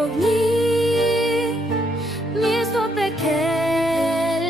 вогні, місто пекельні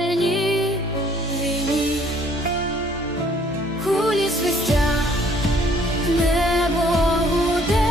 війні, кулі свистя, небо гуде,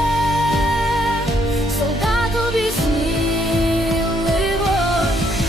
солдату сміливо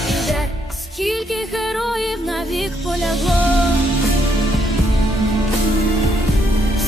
іде, скільки героїв навік полягло,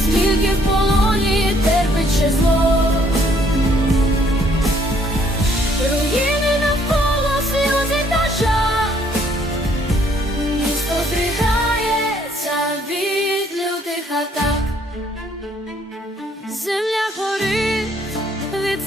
скільки в полоні терпить ще зло.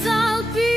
I'll be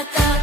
ta ta